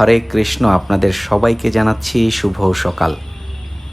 হরে কৃষ্ণ, আপনাদের সবাইকে জানাচ্ছি শুভ সকাল।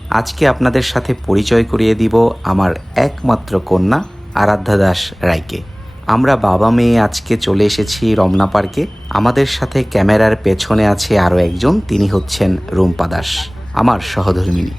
আজকে আপনাদের সাথে পরিচয় করিয়ে দিব আমার একমাত্র কন্যা আরাধ্যা দাস রায়কে। আমরা বাবা মেয়ে আজকে চলে এসেছি রমনা পার্কে। আমাদের সাথে ক্যামেরার পেছনে আছে আরও একজন, তিনি হচ্ছেন রুম্পা দাস, আমার সহধর্মিনী।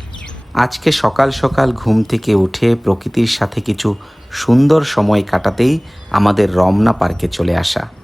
আজকে সকাল সকাল ঘুম থেকে উঠে প্রকৃতির সাথে কিছু সুন্দর সময় কাটাতেই আমাদের রমনা পার্কে চলে আসা।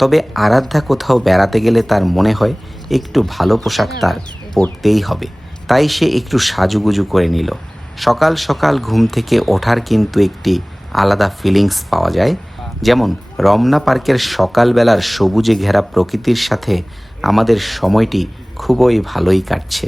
তবে আরাধ্যা কোথাও বেড়াতে গেলে তার মনে হয় একটু ভালো পোশাক তার পরতেই হবে। তাই সে একটু সাজুগুজু করে নিল। সকাল সকাল ঘুম থেকে ওঠার কিন্তু একটি আলাদা ফিলিংস পাওয়া যায়। যেমন, রমনা পার্কের সকালবেলার সবুজে ঘেরা প্রকৃতির সাথে আমাদের সময়টি খুবই ভালোই কাটছে।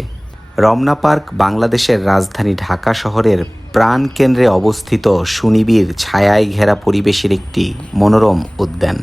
রমনা পার্ক বাংলাদেশের রাজধানী ঢাকা শহরের প্রাণকেন্দ্রে অবস্থিত সুনিবিড় ছায়ায় ঘেরা পরিবেশের একটি মনোরম উদ্যান।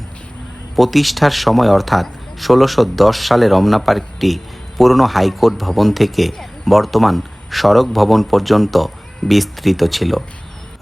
প্রতিষ্ঠার সময় অর্থাৎ ষোলোশো সালে রমনা পার্কটি পুরনো হাইকোর্ট ভবন থেকে বর্তমান সড়ক ভবন পর্যন্ত বিস্তৃত ছিল।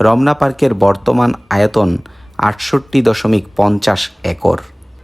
রমনা পার্কের বর্তমান আয়তন আটষট্টি দশমিক পঞ্চাশ একর।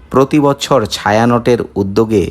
প্রতি বছর ছায়ানটের উদ্যোগে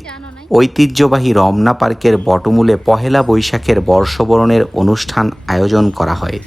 ঐতিহ্যবাহী রমনা পার্কের বটমূলে পহেলা বৈশাখের বর্ষবরণের অনুষ্ঠান আয়োজন করা হয়।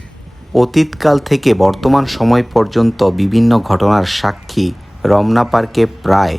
অতীতকাল থেকে বর্তমান সময় পর্যন্ত বিভিন্ন ঘটনার সাক্ষী রমনা পার্কে প্রায়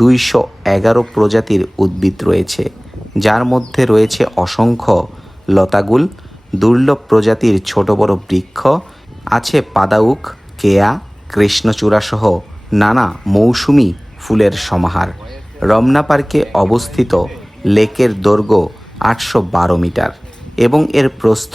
দুইশো এগারো প্রজাতির উদ্ভিদ রয়েছে, যার মধ্যে রয়েছে অসংখ্য লতাগুল, দুর্লভ প্রজাতির ছোট বড় বৃক্ষ, আছে পাদাউক, কেয়া কৃষ্ণচূড়া সহ নানা মৌসুমি ফুলের সমাহার। রমনা পার্কে অবস্থিত লেকের দৈর্ঘ্য আটশো বারো মিটার এবং এর প্রস্থ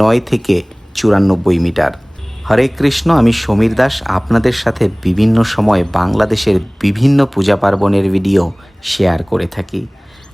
নয় থেকে চুরানব্বই মিটার। হরে কৃষ্ণ, আমি সমীর দাস। আপনাদের সাথে বিভিন্ন সময় বাংলাদেশের বিভিন্ন পূজা পার্বণের ভিডিও শেয়ার করে থাকি।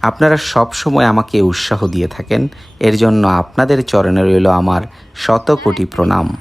আপনারা সব সময় আমাকে উৎসাহ দিয়ে থাকেন। এর জন্য আপনাদের চরণে রইল আমার শত কোটি প্রণাম।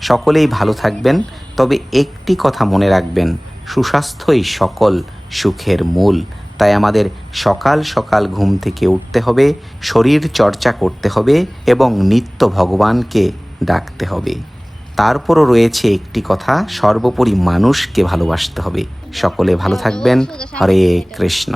সকলেই ভালো থাকবেন। তবে একটি কথা মনে রাখবেন, সুস্বাস্থ্যই সকল সুখের মূল। তাই আমাদের সকাল সকাল ঘুম থেকে উঠতে হবে, শরীর চর্চা করতে হবে এবং নিত্য ভগবানকে ডাকতে হবে। তারপরও রয়েছে একটি কথা সর্বোপরি মানুষকে ভালোবাসতে হবে। সকলে ভালো থাকবেন। হরে কৃষ্ণ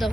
দাও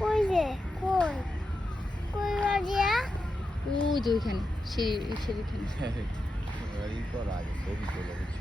কই যা যে কই? কই বাজিয়া ও যে ওইখানে সিঁড়ি সিঁড়িখানে এই করা আগে ছবি পরে বুঝছ